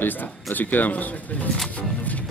Listo, así quedamos.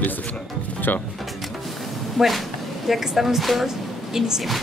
Listo. Chao. Bueno, ya que estamos todos, iniciemos.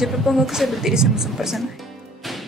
Yo propongo que solo utilicemos un personaje.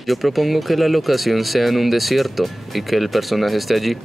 Yo propongo que la locación sea en un desierto y que el personaje esté allí.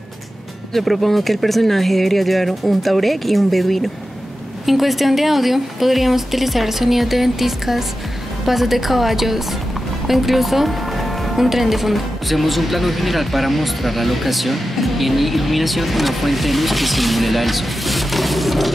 Yo propongo que el personaje debería llevar un taurek y un beduino. En cuestión de audio, podríamos utilizar sonidos de ventiscas, pasos de caballos o incluso un tren de fondo. Usemos un plano general para mostrar la locación y en iluminación una fuente de luz que simule la del sol.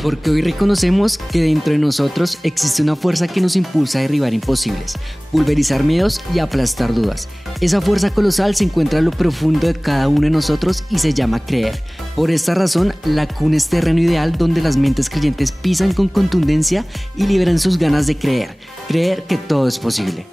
Porque hoy reconocemos que dentro de nosotros existe una fuerza que nos impulsa a derribar imposibles, pulverizar miedos y aplastar dudas. Esa fuerza colosal se encuentra en lo profundo de cada uno de nosotros y se llama creer. Por esta razón, la cuna es terreno ideal donde las mentes creyentes pisan con contundencia y liberan sus ganas de creer, creer que todo es posible.